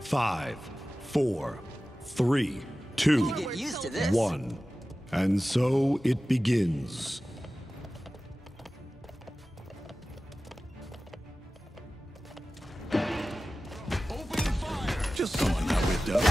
Five, four, three, two, Get used to this. one. And so it begins. Just someone that whipped up.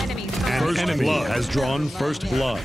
Enemy. An enemy has drawn first blood.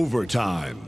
Overtime.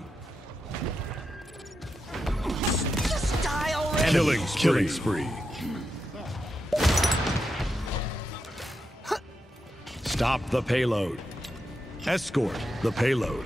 Just die already. Killing spree. Killing spree. Stop the payload. Escort the payload.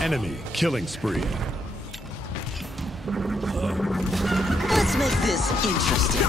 Enemy killing spree. Let's make this interesting.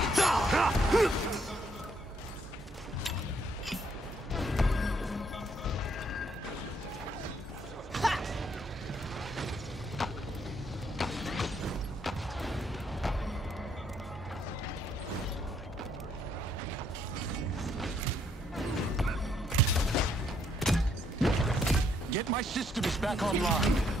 Get my systems back online.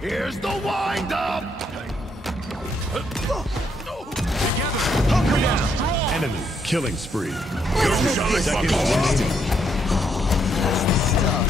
Here's the wind up. Enemy killing spree. Let's make this Seconds interesting. remaining. That's the.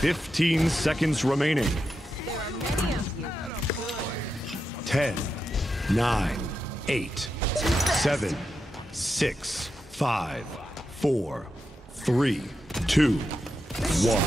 Fifteen seconds remaining. There are many of you. Ten, nine, eight, seven, six, five, four, three, two, one.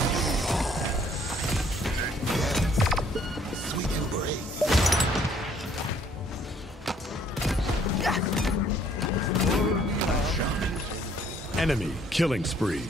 Enemy killing spree.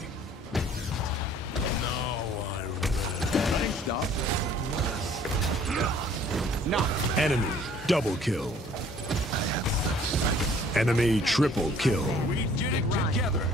Knock. Enemy double kill. Enemy triple kill. We did it together.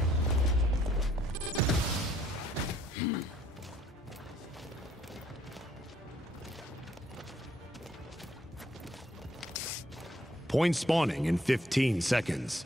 Point spawning in 15 seconds.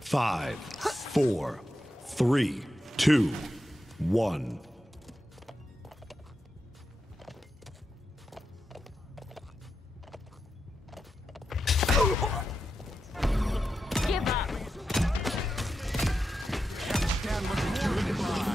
Five, four, three, two, one.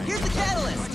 Here's the catalyst.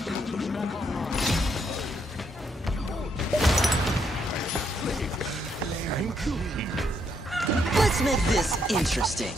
Let's make this interesting.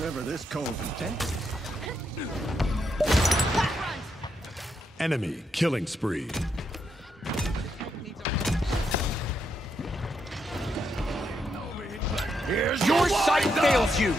Never this cold and. Enemy killing spree. Here's your sight fails you.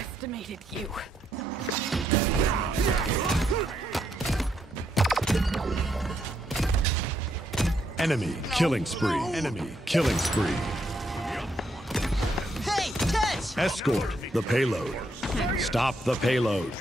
Estimated you. Enemy killing spree. Enemy killing spree. Escort the payload. Stop the payload.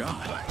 Shot.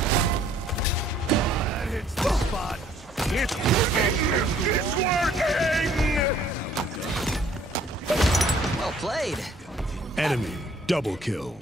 That hits the spot. It's working! It's working! Well played. Enemy double kill.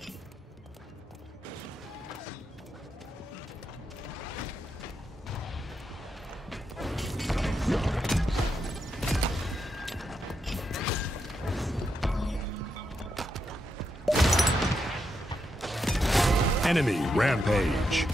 Enemy rampage.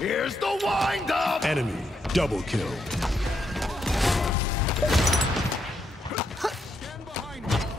Here's the wind up! Enemy double kill.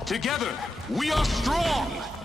Together, we are strong!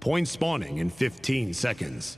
Point spawning in 15 seconds.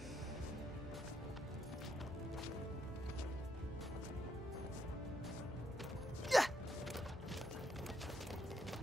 Yeah.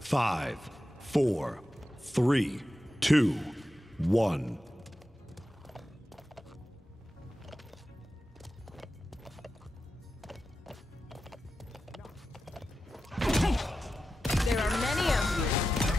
Five, four, three, two, one.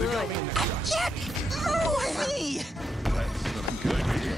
Good.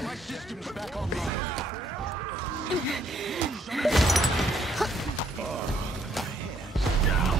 My system's back online.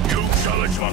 You challenge my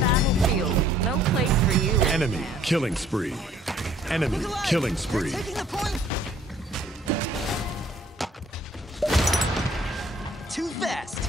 battlefield. No place for you. Enemy killing spree. Enemy killing spree. Too fast.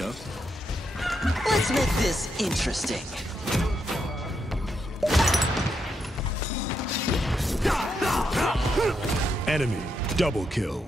Something I whipped up. Let's make this interesting. Enemy double kill.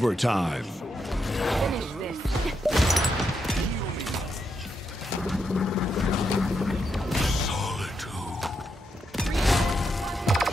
Overtime.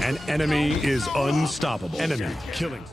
An enemy is unstoppable. Enemy killing.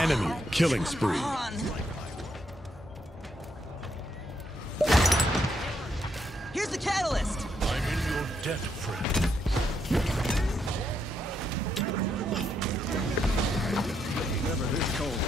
Enemy killing spree. Here's the catalyst. I'm in your debt, friend. Never this cold.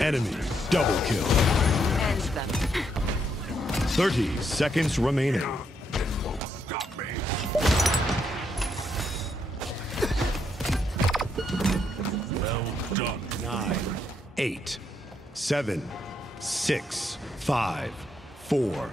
Enemy double kill. End them. 30 seconds remaining. Eight, seven, six, five, four,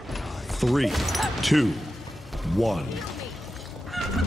three, two, one.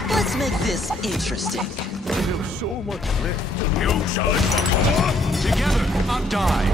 Let's make this interesting. There's so much left. You challenge the power? Together, not die.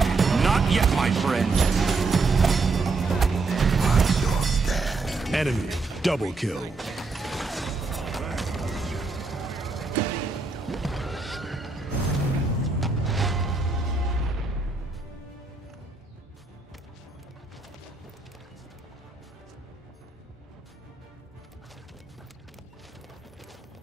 Not yet, my friend. Enemy double kill.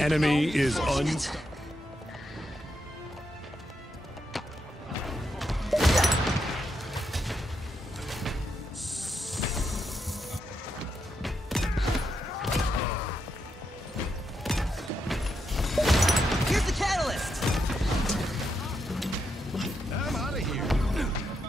Enemy is un. Here's the catalyst. I'm out of here.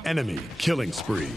Enemy killing spree.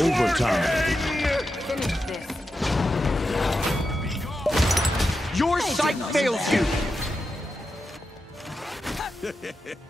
Overtime. Finish. Your sight fails that. you.